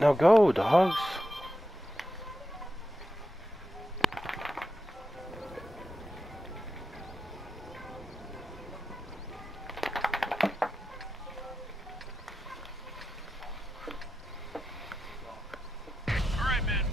Now go, dogs. Alright, men,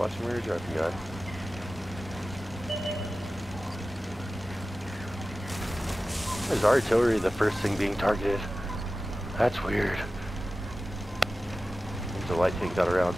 Watching where you're driving, guy. Is artillery the first thing being targeted? That's weird. The light tank got around.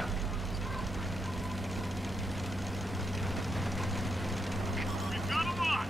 We've got a.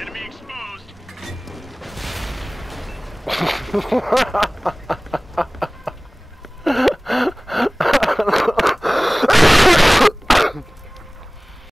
Enemy exposed.